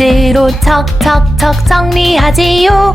스스로 척척척 정리하지요.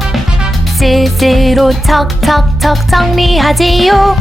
스스로 척척척 정리하지요.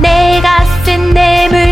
내가 쓴내물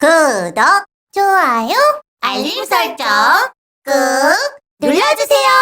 구독, 좋아요, 알림 설정 꾹 눌러주세요.